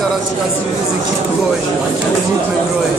shout out to Gazi Music, keep going. Keep it growing.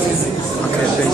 Okay, thank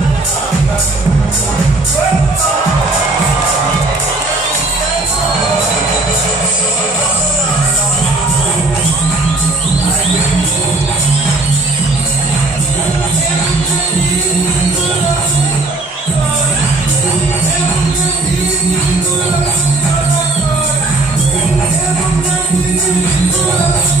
you.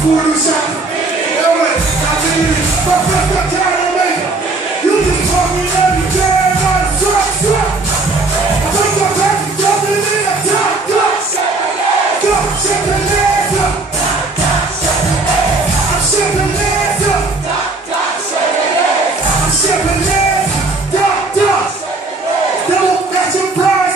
40 shots. Ellis, I mean,